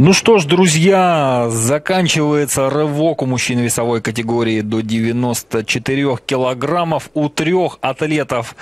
Ну что ж, друзья, заканчивается рывок у мужчин весовой категории до 94 килограммов. У трех атлетов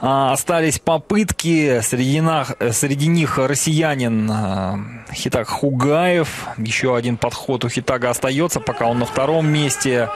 а, остались попытки. Среди, них, среди них россиянин а, Хитаг Хугаев. Еще один подход у Хитага остается, пока он на втором месте.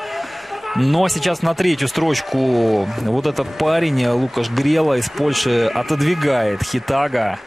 Но сейчас на третью строчку вот этот парень, Лукаш Грела из Польши, отодвигает Хитага.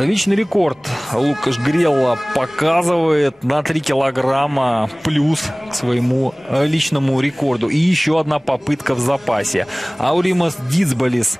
Личный рекорд Лукаш Грелла показывает на 3 килограмма плюс к своему личному рекорду. И еще одна попытка в запасе. Ауримас Дицбалис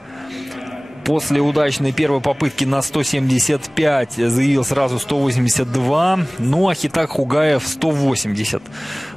после удачной первой попытки на 175 заявил сразу 182. Ну а Хитак Хугаев 180.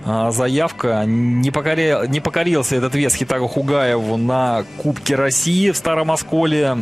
А, заявка. Не, покоря... не покорился этот вес Хитаку Хугаеву на Кубке России в Старом Осколе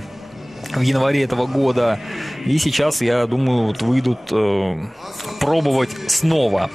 в январе этого года. И сейчас, я думаю, вот выйдут э, пробовать снова.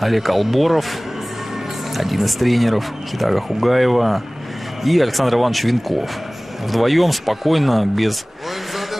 Олег Алборов, один из тренеров Хитага Хугаева, и Александр Иванович Винков. Вдвоем, спокойно, без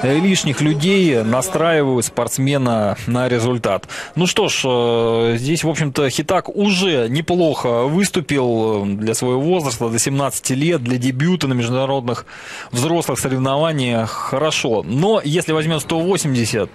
лишних людей настраивают спортсмена на результат. Ну что ж, э, здесь, в общем-то, Хитак уже неплохо выступил э, для своего возраста, до 17 лет, для дебюта на международных взрослых соревнованиях хорошо. Но если возьмет 180,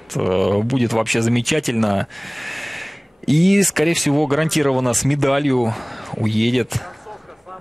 будет вообще замечательно. И, скорее всего, гарантированно с медалью уедет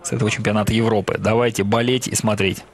с этого чемпионата Европы. Давайте болеть и смотреть.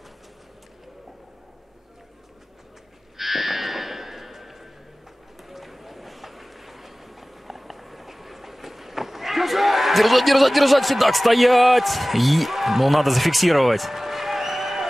Держать, держать, держать, Хидак, стоять! И, ну, надо зафиксировать.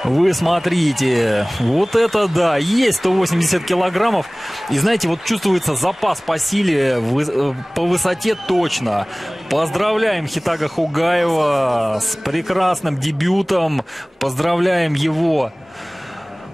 Вы смотрите, вот это да, есть 180 килограммов. И знаете, вот чувствуется запас по силе, э, по высоте точно. Поздравляем Хитага Хугаева с прекрасным дебютом. Поздравляем его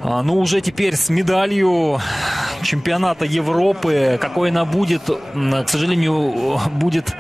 а, ну, уже теперь с медалью чемпионата Европы. Какой она будет, к сожалению, будет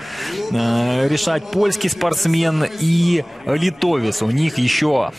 э, решать польский спортсмен и литовец. У них еще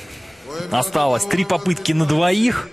осталось три попытки на двоих.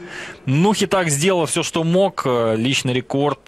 Ну, Хитак сделал все, что мог. Личный рекорд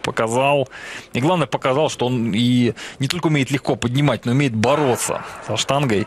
показал. И главное, показал, что он и не только умеет легко поднимать, но умеет бороться со штангой.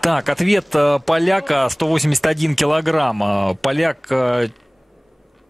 Так, ответ э, поляка 181 килограмм. Э, поляк э,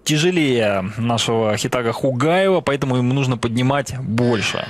тяжелее нашего Хитага Хугаева, поэтому ему нужно поднимать больше.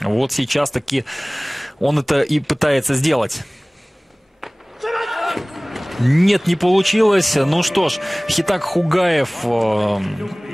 Вот сейчас таки он это и пытается сделать. Нет, не получилось. Ну что ж, Хитак Хугаев э,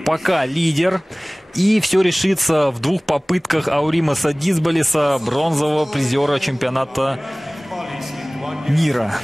пока лидер. И все решится в двух попытках Ауримаса Дисбалиса, бронзового призера чемпионата мира.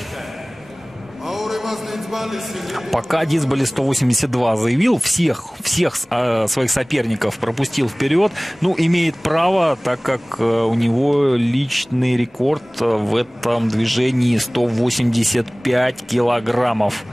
Пока Дисбали 182 заявил, всех, всех э, своих соперников пропустил вперед. Ну, имеет право, так как э, у него личный рекорд в этом движении 185 килограммов.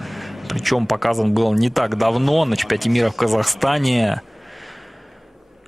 Причем показан был не так давно на чемпионате мира в Казахстане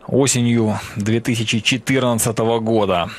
осенью 2014 года.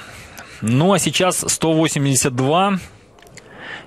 Ну а сейчас 182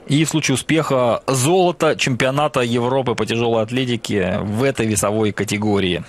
и в случае успеха золото чемпионата Европы по тяжелой атлетике в этой весовой категории.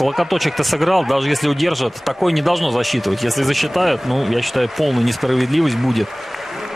Локоточек-то сыграл, даже если удержат, такой не должно засчитывать. Если засчитают, ну, я считаю, полная несправедливость будет.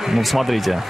Ну, смотрите.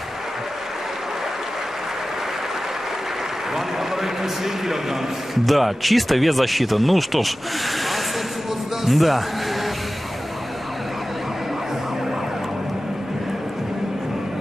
Да, чисто вес засчитан. Ну что ж. Да.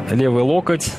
Левый локоть.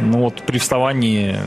Ну вот при вставании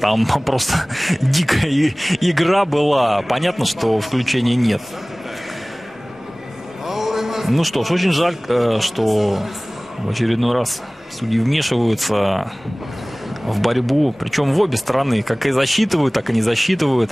там просто дикая игра была. Понятно, что включения нет. Ну что ж, очень жаль, э, что в очередной раз судьи вмешиваются в борьбу, причем в обе стороны, как и засчитывают, так и не засчитывают.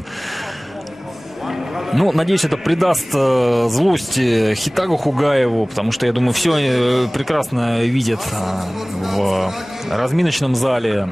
Ну, надеюсь, это придаст э, злости Хитагу Хугаеву, потому что, я думаю, все э, прекрасно видят э, в разминочном зале.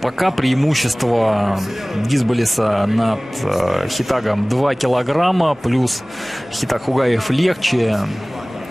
Пока преимущество Дисболиса над э, Хитагом 2 килограмма, плюс Хитаг Хугаев легче.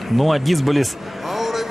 Ну а Дисболис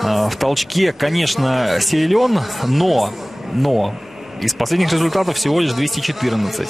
э, в толчке, конечно, силен, но, но из последних результатов всего лишь 214.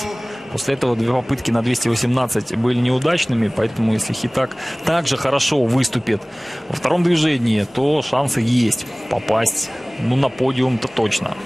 После этого две попытки на 218 были неудачными, поэтому если Хитак также хорошо выступит во втором движении, то шансы есть попасть ну, на подиум-то точно.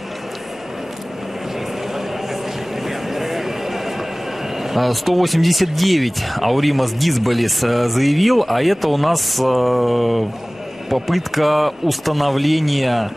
189 Ауримас Дисболис э, заявил, а это у нас э, попытка установления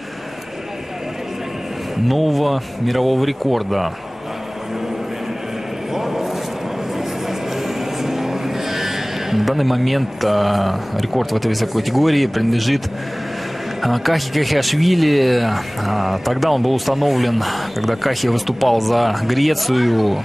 нового мирового рекорда. В данный момент э, рекорд в этой категории принадлежит Кахи Кахиашвили. Тогда он был установлен, когда Кахи выступал за Грецию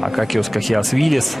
Акакиос Кахиас Виллис.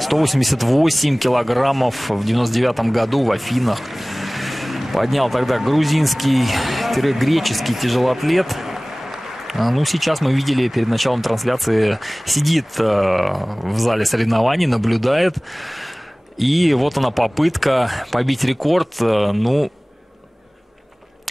188 килограммов в 99 году в Афинах. Поднял тогда грузинский-греческий тяжелоатлет. А, ну, сейчас мы видели перед началом трансляции, сидит э, в зале соревнований, наблюдает. И вот она попытка побить рекорд. Э, ну,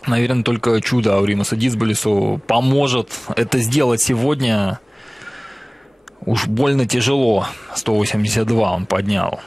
наверное, только чудо Ауримаса Дисболису поможет это сделать сегодня. Уж больно тяжело. 182 он поднял.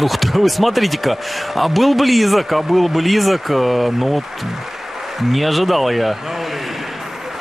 Ух ты, вы смотрите-ка. А был близок, а был близок. Э, но вот не ожидал я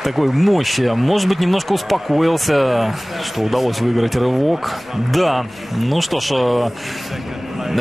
такой мощи. Может быть, немножко успокоился, что удалось выиграть рывок. Да, ну что ж, э,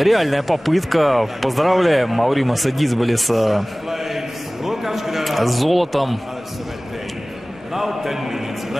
реальная попытка. Поздравляем Мауримаса Дисболиса с золотом.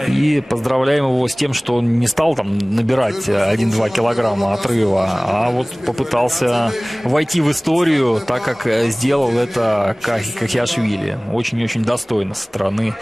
И поздравляем его с тем, что он не стал там набирать 1-2 килограмма отрыва, а вот попытался войти в историю, так как сделал это Кахиашвили. Очень-очень достойно со стороны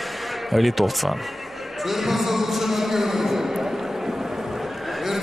литовца.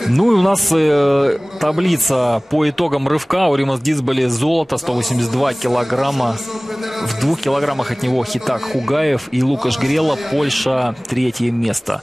Ну и у нас э, таблица по итогам рывка. У Римас Дисболи золото 182 килограмма. В двух килограммах от него Хитак Хугаев и Лукаш Грела, Польша, третье место.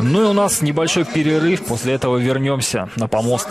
Ну и у нас небольшой перерыв. После этого вернемся на помост.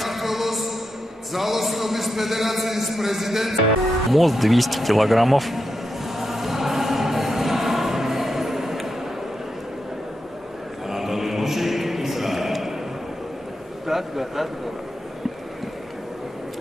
Мост 200 килограммов.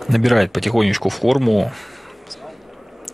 Набирает потихонечку форму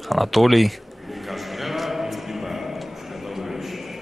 Анатолий.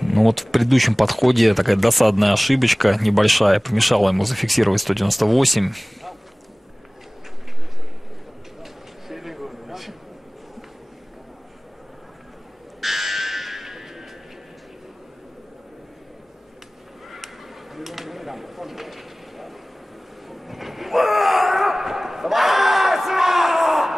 Ну вот в предыдущем подходе такая досадная ошибочка небольшая помешала ему зафиксировать 198.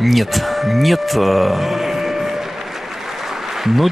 Нет, нет. Э, но,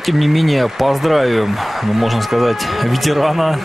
менее, поздравим, ну, можно сказать, ветерана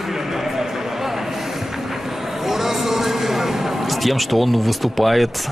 с тем, что он выступает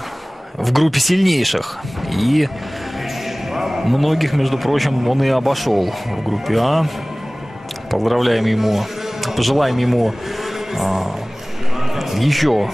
в группе сильнейших. И многих, между прочим, он и обошел в группе А. Поздравляем ему, пожелаем ему а, еще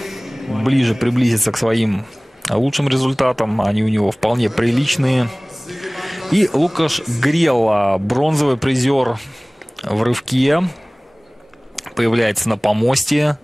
ближе приблизиться к своим лучшим результатам. Они у него вполне приличные. И Лукаш Грела, бронзовый призер в рывке, появляется на помосте.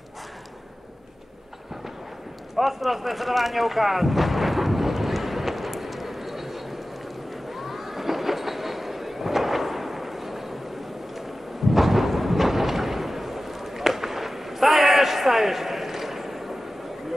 Stajesz, stajesz.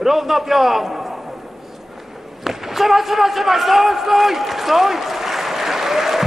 Równo pion.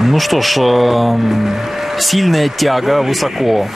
Ну что ж, эм, сильная тяга высоко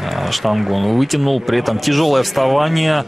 э, штангу. Он вытянул, при этом тяжелое вставание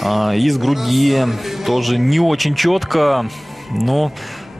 э, из груди. Тоже не очень четко, но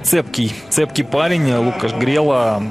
цепкий, цепкий парень. Лукаш Грела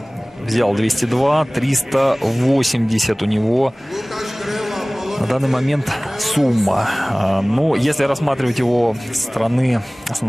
взял 202, 380 у него на данный момент сумма. А, ну, если рассматривать его страны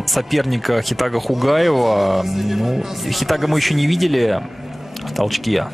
соперника Хитага Хугаева, ну, Хитага мы еще не видели в толчке.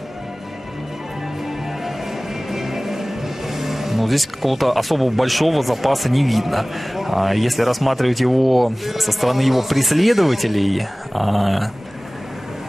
Но здесь какого-то особо большого запаса не видно. А если рассматривать его со стороны его преследователей, а,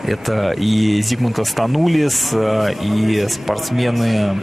это и Зигмунта Станулис, и спортсмены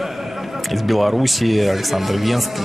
из Белоруссии, Александр Венский.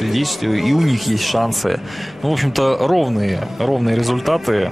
И у них есть шансы. Ну, в общем-то, ровные, ровные результаты.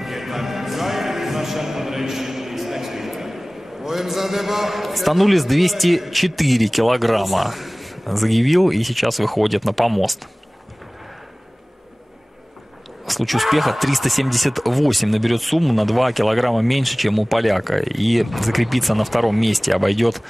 Станулис 204 килограмма заявил и сейчас выходит на помост. В случае успеха 378 наберет сумму на 2 килограмма меньше, чем у поляка. И закрепиться на втором месте обойдет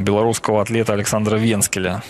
белорусского атлета Александра Венскеля.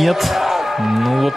Нет. Ну вот,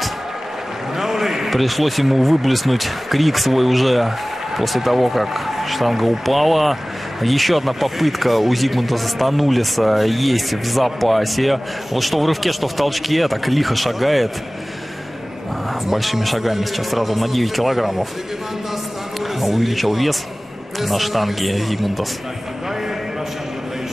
пришлось ему выплеснуть крик свой уже после того, как штанга упала. Еще одна попытка у Зигмунда Станулиса есть в запасе. Вот что в рывке, что в толчке, так лихо шагает. Большими шагами сейчас сразу на 9 килограммов. Увеличил вес на штанге Зигмундас.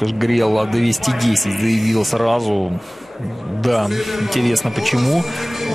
Лукаш Грелла 210 заявил сразу. Да, интересно почему.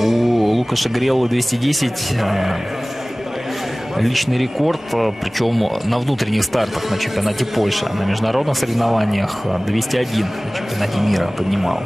У Лукаша Грелла 210 э, личный рекорд, э, причем на внутренних стартах на чемпионате Польши, а на международных соревнованиях 201 на чемпионате мира поднимал.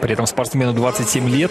При этом спортсмену 27 лет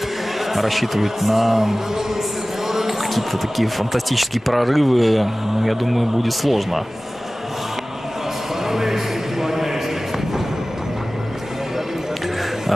рассчитывают на какие-то такие фантастические прорывы, ну, я думаю, будет сложно.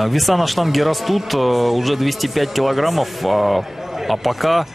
Веса на штанге растут, э, уже 205 килограммов, а, а пока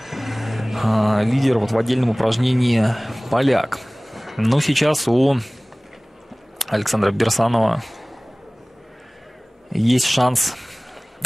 а, лидер вот в отдельном упражнении поляк. Но сейчас у Александра Берсанова есть шанс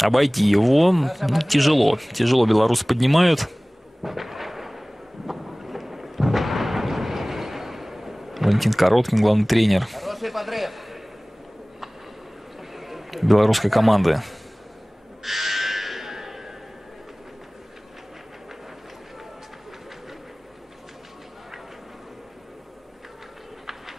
обойти его. Ну, тяжело, тяжело белорусы поднимают. Валентин Короткин, главный тренер. Хороший подрыв белорусской команды.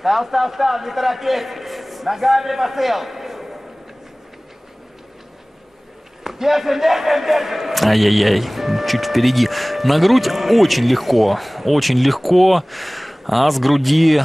Стал, стал, стал, не торопись. Ногами посыл. Держим, держим, держим. Ай-яй-яй, чуть впереди. На грудь очень легко, очень легко. А с груди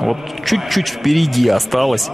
вот чуть-чуть впереди осталось.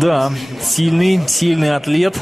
Да, сильный, сильный атлет.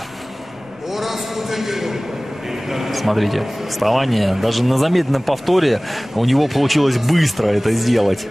Смотрите, вставание. Даже на замедленном повторе у него получилось быстро это сделать.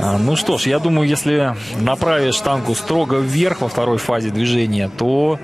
А, ну что ж, я думаю, если направишь штангу строго вверх во второй фазе движения, то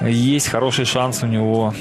есть хороший шанс у него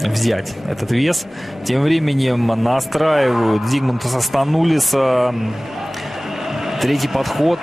взять этот вес. Тем временем настраивают Зигмунта Состанулиса. Третий подход.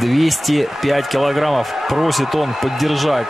205 э, килограммов. Просит он поддержать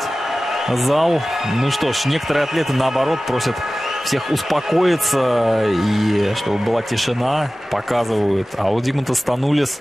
зал. Ну что ж, некоторые атлеты наоборот просят всех успокоиться и чтобы была тишина, показывают. А у Дигмунта Станулис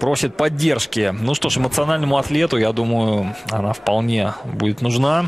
просит поддержки. Ну что ж, эмоциональному атлету, я думаю, она вполне будет нужна.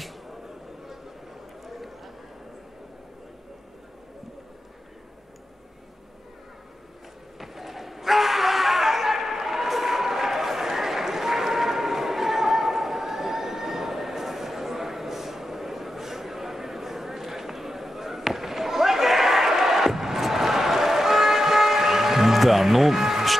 Да, ну,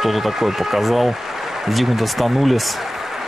что-то такое показал Зигмунд Станулис.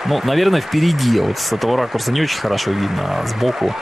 Ну, наверное, впереди. Вот с этого ракурса не очень хорошо видно, а сбоку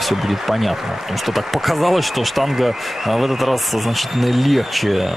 все будет понятно. Потому что так показалось, что штанга а, в этот раз значительно легче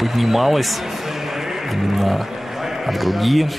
поднималась именно от груди.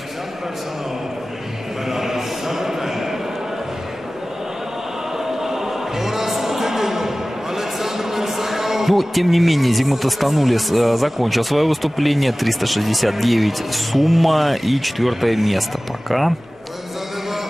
Ну, тем не менее, Зигмунд Астанулис э, закончил свое выступление. 369 сумма и четвертое место пока.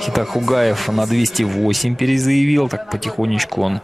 Хитак Хугаев на 208 перезаявил. Так потихонечку он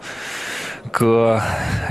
к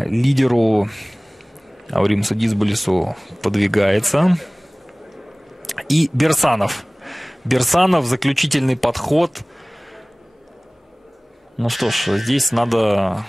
лидеру Ауримсу Дисболису подвигается. И Берсанов. Берсанов, заключительный подход. Ну что ж, здесь надо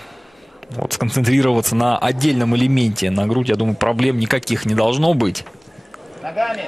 вот сконцентрироваться на отдельном элементе. На грудь, я думаю, проблем никаких не должно быть. Ногами.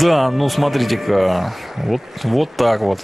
Да, ну смотрите-ка, вот, вот так вот.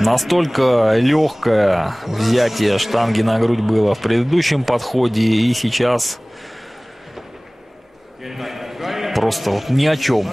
Настолько легкое взятие штанги на грудь было в предыдущем подходе и сейчас Просто вот ни о чем.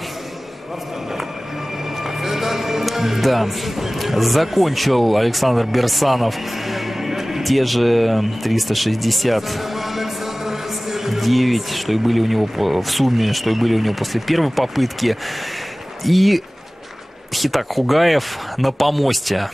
Да. Закончил Александр Берсанов те же 369, что и были у него в сумме, что и были у него после первой попытки. И Хитак Хугаев на помосте.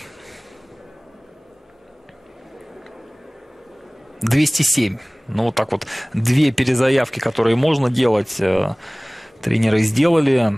207. Ну, вот так вот две перезаявки, которые можно делать, э, тренеры сделали.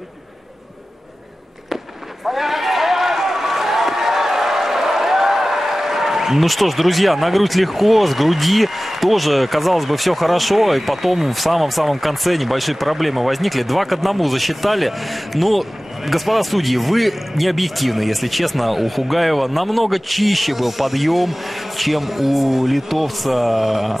Ну что ж, друзья, на грудь легко, с груди тоже, казалось бы, все хорошо. И потом в самом-самом конце небольшие проблемы возникли. Два к одному засчитали. Ну, господа судьи, вы не объективны, если честно. У Хугаева намного чище был подъем, чем у литовца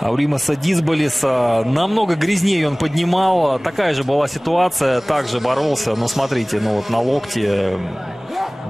Ауримаса Дисболиса. Намного грязнее он поднимал. Такая же была ситуация, также боролся. Но смотрите, ну вот на локте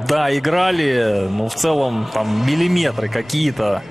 да, играли, но в целом там миллиметры какие-то.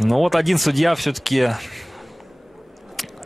Но вот один судья все-таки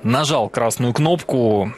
нажал красную кнопку.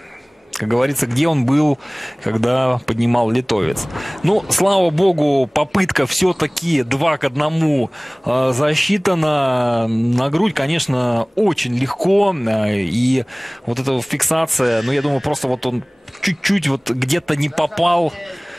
Как говорится, где он был, когда поднимал литовец. Ну, слава богу, попытка все-таки 2 к 1 э, засчитана. На грудь, конечно, очень легко. Э, и вот эта фиксация, ну, я думаю, просто вот он чуть-чуть вот где-то не попал а,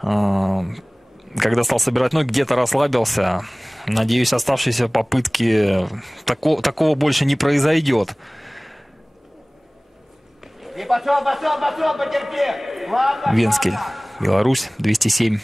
когда стал собирать ноги, где-то расслабился. Надеюсь, оставшиеся попытки тако, такого больше не произойдет. Венскель, Беларусь, 207.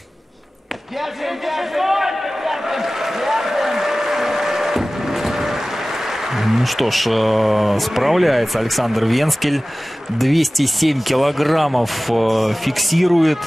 Ну что ж, э, справляется Александр Венскель. 207 килограммов э, фиксирует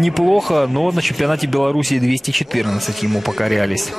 неплохо, но на чемпионате Беларуси 214 ему покорялись.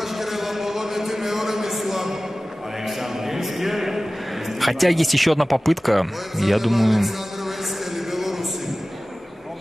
Хотя есть еще одна попытка, я думаю,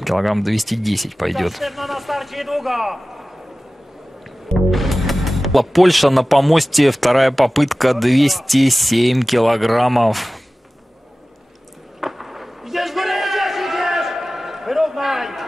килограмм 210 пойдет. Польша на помосте, вторая попытка 207 килограммов. И пьял! Стой,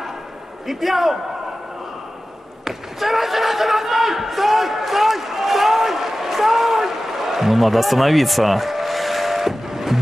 стой, стой! Ну, надо остановиться.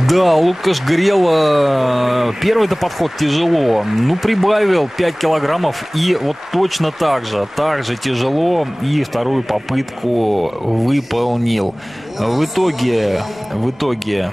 Да, Лукаш Грела, первый-то подход тяжело. Ну, прибавил 5 килограммов и вот точно так же, так же тяжело и вторую попытку выполнил. В итоге, в итоге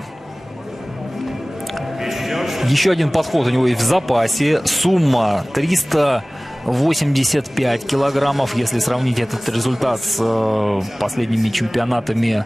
еще один подход у него есть в запасе. Сумма 385 килограммов. Если сравнить этот результат с э, последними чемпионатами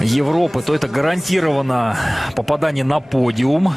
Европы, то это гарантированно попадание на подиум.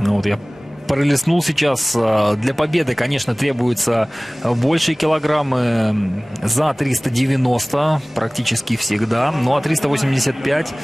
Ну, вот я пролистнул сейчас. Э, для победы, конечно, требуется большие килограммы за 390 практически всегда. Ну а 385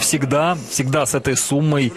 всегда, всегда с этой суммой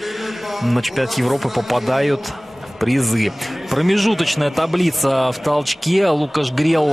на чемпионат Европы попадают призы. Промежуточная таблица в толчке. Лукаш Грел,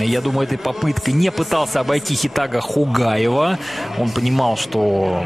я думаю, этой попыткой не пытался обойти Хитага Хугаева. Он понимал, что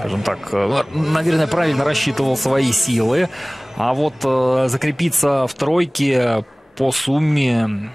скажем так, э, наверное, правильно рассчитывал свои силы. А вот э, закрепиться в тройке по сумме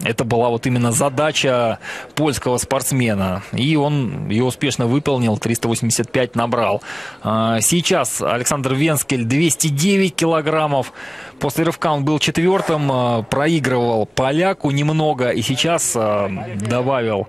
это была вот именно задача польского спортсмена. И он ее успешно выполнил, 385 набрал. А, сейчас Александр Венскель 209 килограммов. После рывка он был четвертым, а, проигрывал поляку немного и сейчас а, добавил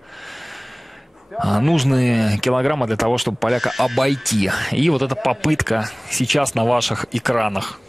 нужные килограммы для того, чтобы поляка обойти. И вот эта попытка сейчас на ваших экранах.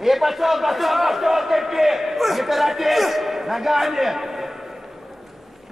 И пошел, пошел, пошел, терпи! Не торопись! Ногами!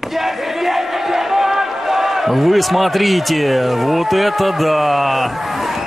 Держи, держи, держи! Вы смотрите, вот это да!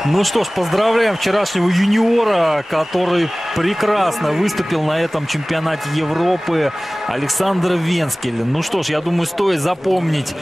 Ну что ж, поздравляем вчерашнего юниора, который прекрасно выступил на этом чемпионате Европы, Александр Венскель. Ну что ж, я думаю, стоит запомнить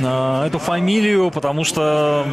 э, эту фамилию, потому что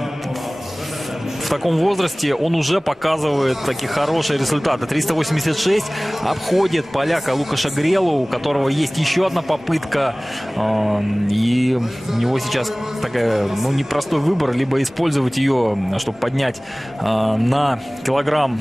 в таком возрасте он уже показывает такие хорошие результаты. 386 обходит поляка Лукаша Грелу, у которого есть еще одна попытка. Эм, и у него сейчас такая, ну, непростой выбор, либо использовать ее, чтобы поднять э, на килограмм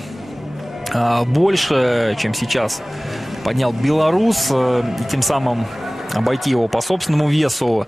э, больше, чем сейчас поднял белорус, э, и тем самым обойти его по собственному весу.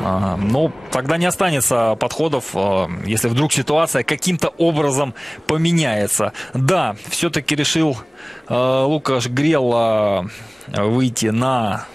А, но тогда не останется подходов, а, если вдруг ситуация каким-то образом поменяется. Да, все-таки решил а, Лукаш Грелла выйти на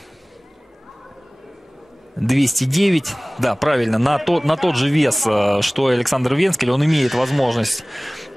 209, да, правильно, на тот, на тот же вес, что и Александр Венскель, он имеет возможность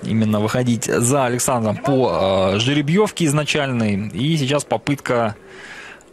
именно выходить за Александром по жеребьевке изначальной, и сейчас попытка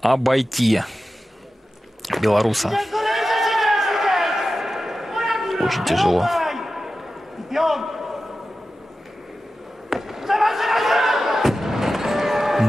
обойти белоруса. Очень тяжело.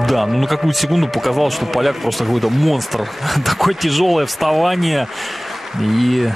Да, ну на какую-то секунду показалось, что поляк просто какой-то монстр. Такое тяжелое вставание. И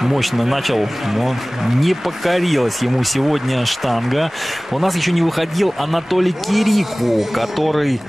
мощно начал, но не покорилась ему сегодня штанга. У нас еще не выходил Анатолий Кирику, который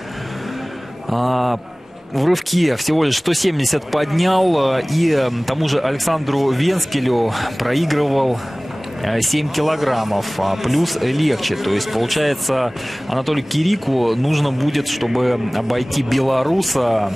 а, в рывке всего лишь 170 поднял. Э, и э, тому же Александру Венскелю проигрывал 7 э, килограммов, а плюс легче. То есть, получается, Анатолию Кирику нужно будет, чтобы обойти белоруса,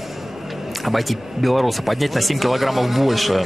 обойти белоруса, поднять на 7 килограммов больше.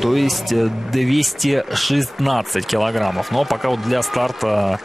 То есть 216 килограммов. Но пока вот для старта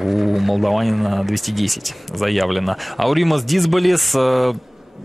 у молдаванина 210 заявлено. А у Римас Дисболис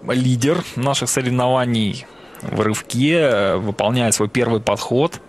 лидер наших соревнований в рывке, э, выполняет свой первый подход.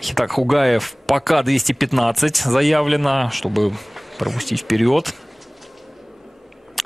Хитак Хугаев пока 215 заявлено, чтобы пропустить вперед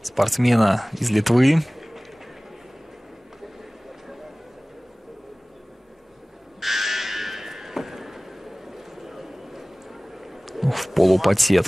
спортсмена из Литвы. В полуподсед.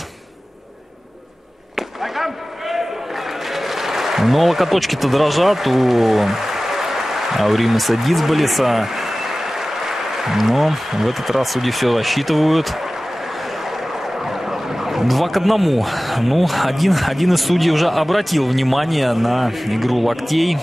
Но локоточки-то дрожат у Ауримаса Дисболиса. Но в этот раз судьи все рассчитывают. Два к одному. Ну, один, один из судей уже обратил внимание на игру локтей.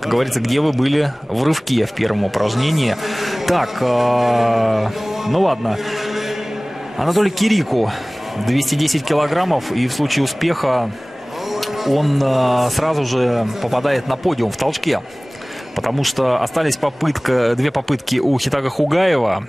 Как говорится, где вы были в рывке в первом упражнении. Так, э, ну ладно. Анатолий Кирику 210 килограммов. И в случае успеха он э, сразу же попадает на подиум в толчке. Потому что остались попытка, две попытки у Хитага Хугаева.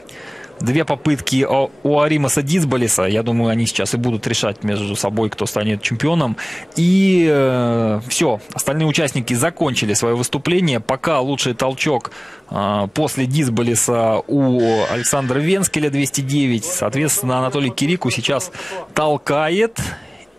Две попытки у Аримаса Дисболиса. Я думаю, они сейчас и будут решать между собой, кто станет чемпионом. И э, все, остальные участники закончили свое выступление. Пока лучший толчок э, после Дисболиса у Александра Венскеля 209. Соответственно, Анатолий Кирику сейчас толкает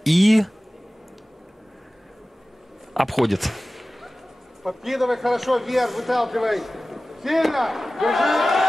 и обходит. Подкидывай хорошо вверх, выталкивай. Сильно! Держи!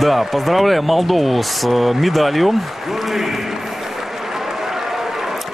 Да, поздравляем Молдову с э, медалью.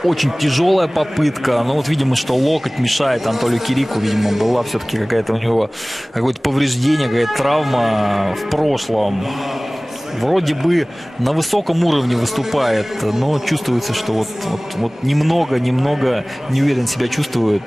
Очень тяжелая попытка. Но вот видимо, что локоть мешает Анатолию Кирику. Видимо, была все-таки какая-то у него какое-то повреждение, какая-то травма в прошлом. Вроде бы на высоком уровне выступает, но чувствуется, что вот, вот, вот немного, немного неуверенно себя чувствует.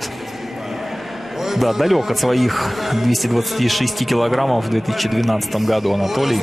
Да, далек от своих 226 килограммов в 2012 году Анатолий.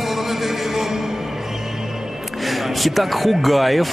Хитак Хугаев.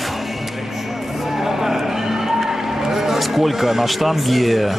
Сколько на штанге?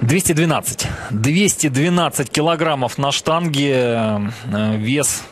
Двести двенадцать. Двести двенадцать килограммов на штанге. Э, вес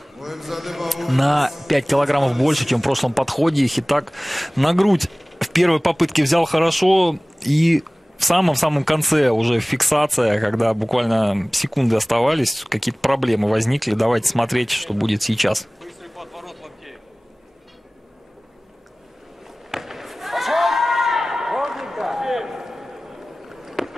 на 5 килограммов больше, чем в прошлом подходе. Хитак на грудь в первой попытке взял хорошо и в самом-самом конце уже фиксация, когда буквально секунды оставались, какие-то проблемы возникли. Давайте смотреть, что будет сейчас.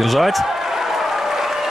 Держать.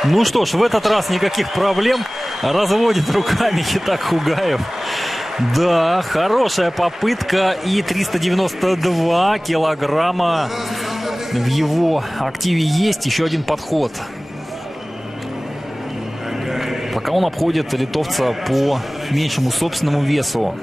Ну что ж, в этот раз никаких проблем. Разводит руками Хитак Хугаев. Да, хорошая попытка. И 392 килограмма в его активе есть. Еще один подход. Пока он обходит литовца по меньшему собственному весу.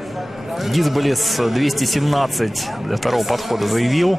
Дисболис 217 для второго подхода заявил.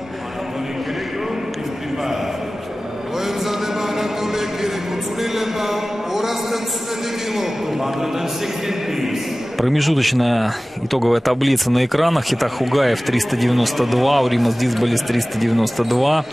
Промежуточная итоговая таблица на экранах. Хита Хугаев 392, Уримас Дисболис 392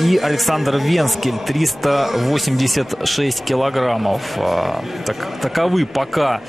и Александр Венскель 386 килограммов. А, так, таковы пока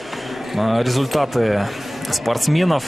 а, результаты спортсменов.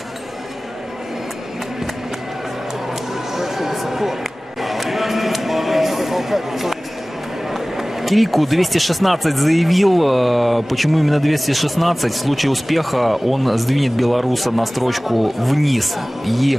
Кирику 216 заявил, э, почему именно 216. В случае успеха он сдвинет белоруса на строчку вниз и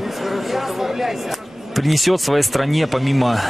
принесет своей стране помимо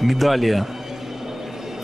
медали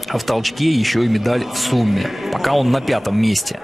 в толчке еще и медаль в сумме. Пока он на пятом месте.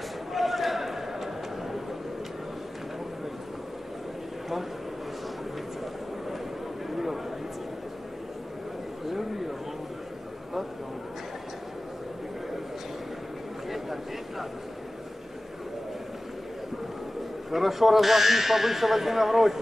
Повыше возьми на грудь.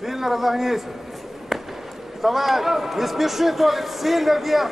Сильно разогнись. Вставай, не спеши, Толик, сильно вверх.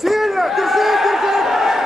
Сильно, держи, держи,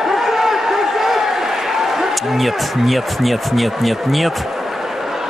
держи, держи. Нет, нет, нет, нет, нет, нет.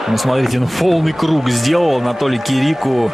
Ну, смотрите, ну, полный круг сделал Анатолий Кирику.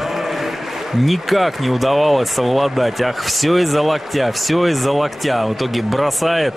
Никак не удавалось совладать. Ах, все из-за локтя, все из-за локтя. В итоге бросает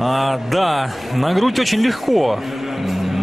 а, да, на грудь очень легко,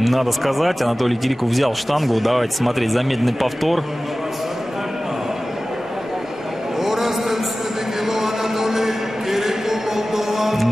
надо сказать. Анатолий Кириков взял штангу. Давайте смотреть замедленный повтор.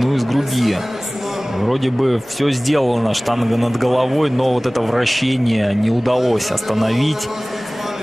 Ну, из груди. Вроде бы все сделано, штанга над головой, но вот это вращение не удалось остановить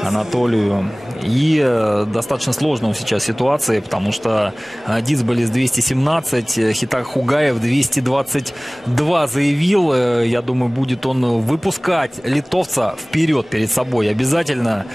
Анатолию. И э, достаточно сложная сейчас ситуация, потому что э, Дисболис 217, э, Хитар Хугаев 222 заявил. Я думаю, будет он выпускать литовца вперед перед собой обязательно.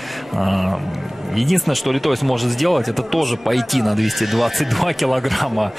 Единственное, что литовец может сделать, это тоже пойти на 222 килограмма,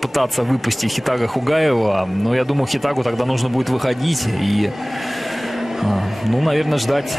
пытаться выпустить Хитага Хугаева. Но я думаю, Хитагу тогда нужно будет выходить и, ну, наверное, ждать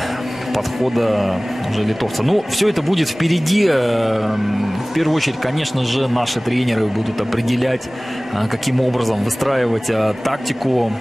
подхода уже литовца. Ну, все это будет впереди. Эм, в первую очередь, конечно же, наши тренеры будут определять, э, каким образом выстраивать э, тактику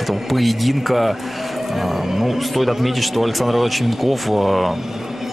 этого поединка. Э, ну, стоит отметить, что Александр Черенков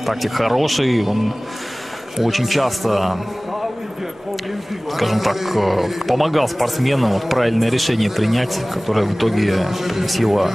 тактик хороший, он очень часто, скажем так, э, помогал спортсменам вот правильное решение принять, которое в итоге приносило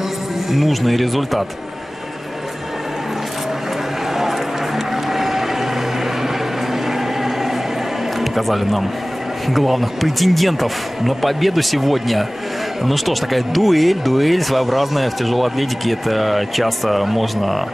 нужный результат. Показали нам главных претендентов на победу сегодня. Ну что ж, такая дуэль, дуэль своеобразная в тяжелой атлетике. Это часто можно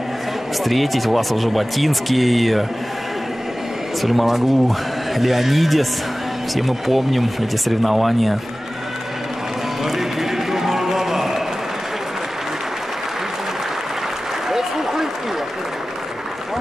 встретить. Власов Жаботинский, Сулейман Аглу, Леонидис. Все мы помним эти соревнования.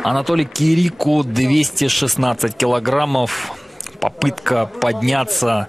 Анатолий Кирику 216 килограммов. Попытка подняться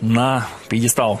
на пьедестал.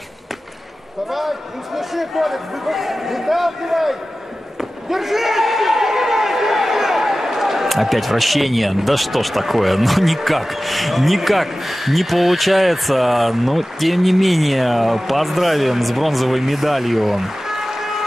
Опять вращение. Да что ж такое? Ну никак. Никак не получается. Но тем не менее, поздравим с бронзовой медалью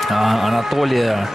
а, Анатолия.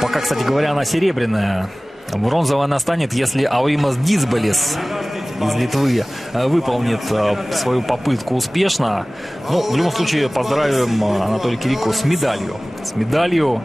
Пока, кстати говоря, она серебряная. Бронзовая она станет, если Ауримас Дисбалис из Литвы выполнит а, свою попытку успешно. Ну, в любом случае, поздравим Анатолия Кирику с медалью. С медалью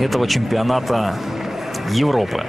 этого чемпионата Европы.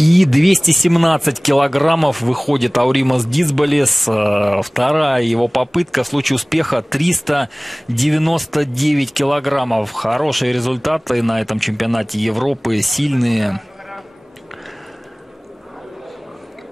И 217 килограммов выходит Ауримас Дисбалис. Э, вторая его попытка в случае успеха 399 килограммов. Хорошие результаты на этом чемпионате Европы, сильные.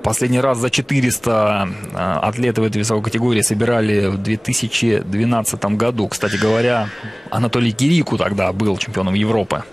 Последний раз за 400 э, атлеты в этой весовой категории собирали в 2012 году. Кстати говоря, Анатолий Кирику тогда был чемпионом Европы.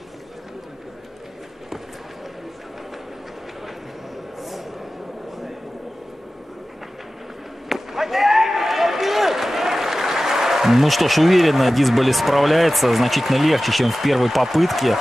Ну что ж, уверенно Дисболи справляется, значительно легче, чем в первой попытке.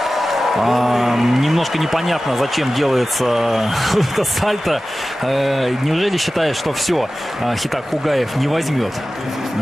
А, немножко непонятно, зачем делается это сальто. А, неужели считает, что все, а, Хитак Хугаев не возьмет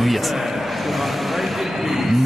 вес?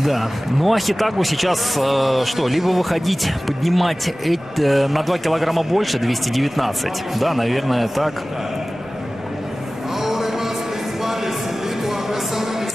Да. Ну а Хитагу сейчас э, что? Либо выходить, поднимать э, на 2 килограмма больше, 219. Да, наверное, так.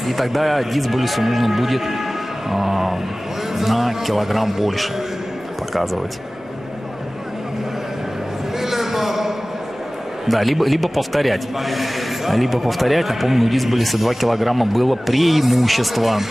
И тогда Дисболису нужно будет э, на килограмм больше показывать. Да, либо, либо повторять. Либо повторять. Напомню, у Дисболиса 2 килограмма было преимущество.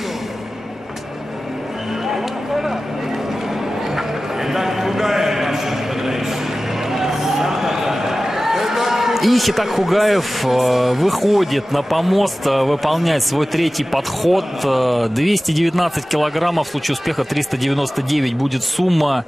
Хитак Хугаев э, выходит на помост э, выполнять свой третий подход. 219 э, килограммов, в случае успеха 399 будет сумма.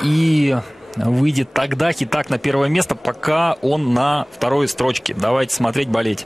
И выйдет тогда Хитак на первое место, пока он на второй строчке. Давайте смотреть, болеть.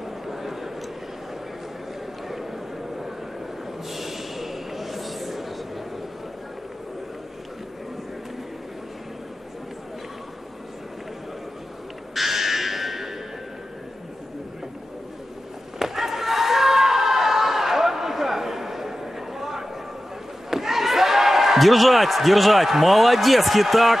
Держать, держать. Молодец, Хитак.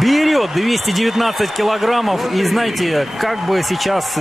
Берет 219 килограммов. И знаете, как бы сейчас,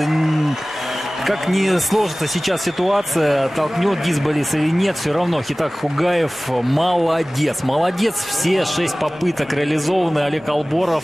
как не сложится сейчас ситуация, толкнет Дисболис или нет, все равно Хитак Хугаев молодец. Молодец. Все шесть попыток реализованы. Олег Алборов.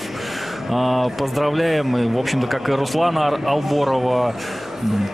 А, поздравляем. И, в общем-то, как и Руслана Алборова,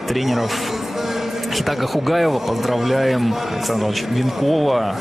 тренеров Хитага Хугаева. Поздравляем Александра Винкова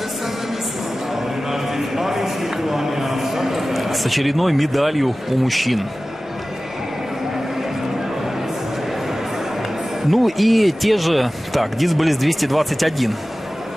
с очередной медалью у мужчин. Ну и те же, так, Дисболис 221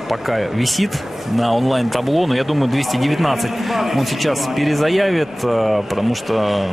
пока висит на онлайн-табло, но я думаю 219 он сейчас перезаявит, э, потому что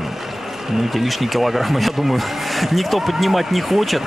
ну, эти лишние килограммы, я думаю, никто поднимать не хочет.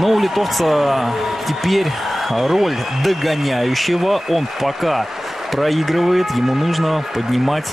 Но у литовца теперь роль догоняющего. Он пока проигрывает, ему нужно поднимать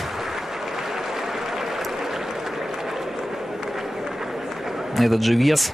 этот же вес.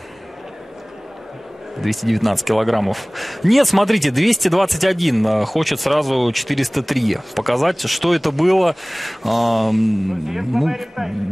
219 килограммов. Нет, смотрите, 221. Э, хочет сразу 403 показать, что это было. Ну,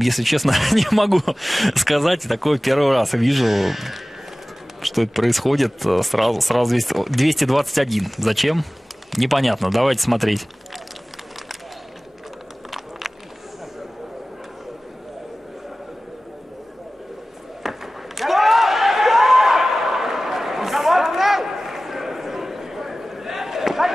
если честно, не могу сказать. Такое первый раз вижу, что это происходит. Сразу, сразу 221. Зачем? Непонятно. Давайте смотреть.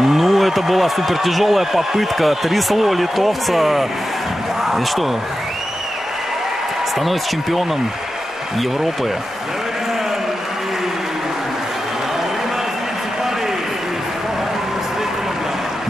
Ну, это была супер тяжелая попытка. Трясло литовца. И что? Становится чемпионом Европы.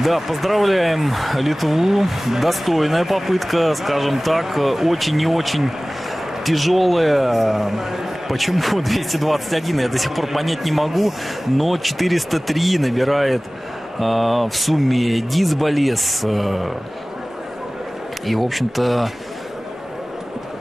Да, поздравляем Литву. Достойная попытка, скажем так. Очень и очень тяжелая. Почему 221, я до сих пор понять не могу. Но 403 набирает в сумме Дисболес. А, и, в общем-то,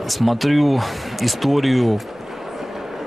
смотрю историю,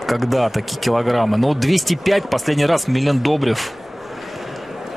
когда такие килограммы. Но 205 последний раз Милен Добрев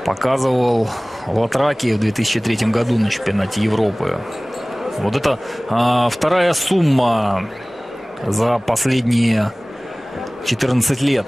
показывал в Латраке в 2003 году на чемпионате Европы. Вот это а, вторая сумма за последние 14 лет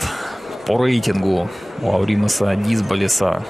по рейтингу у Ауримаса Дисбалиса.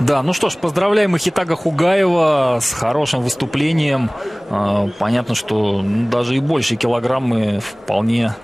Да, ну что ж, поздравляем Ихитага Хугаева с хорошим выступлением. А, понятно, что ну, даже и больше килограммы вполне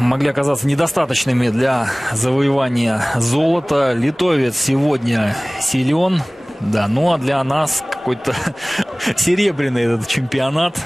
могли оказаться недостаточными для завоевания золота. Литовец сегодня силен. Да, ну а для нас какой-то серебряный этот чемпионат.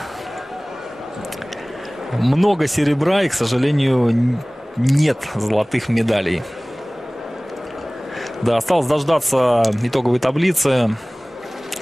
Много серебра и, к сожалению, нет золотых медалей. Да, осталось дождаться итоговой таблицы,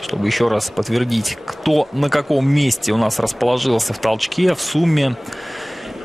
чтобы еще раз подтвердить, кто на каком месте у нас расположился в толчке, в сумме.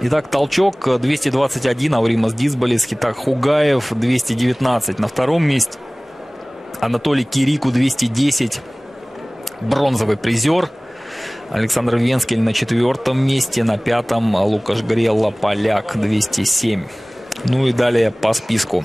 Итак, толчок 221, Ауримас Дисболис, Хитак Хугаев 219 на втором месте. Анатолий Кирику 210, бронзовый призер. Александр Венскель на четвертом месте, на пятом Лукаш Грелла, поляк 207. Ну и далее по списку.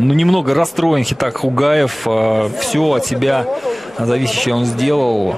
Ну, немного расстроен Хитак Хугаев. А, Все от себя зависящее он сделал.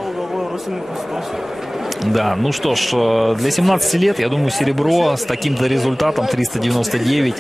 Да, ну что ж, э, для 17 лет, я думаю, серебро с таким-то результатом 399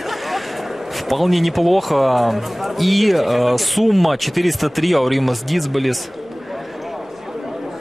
вполне неплохо. И э, сумма 403 Ауримас Дисболис.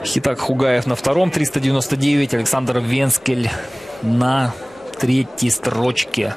Хитак Хугаев на втором 399, Александр Венскель на третьей строчке.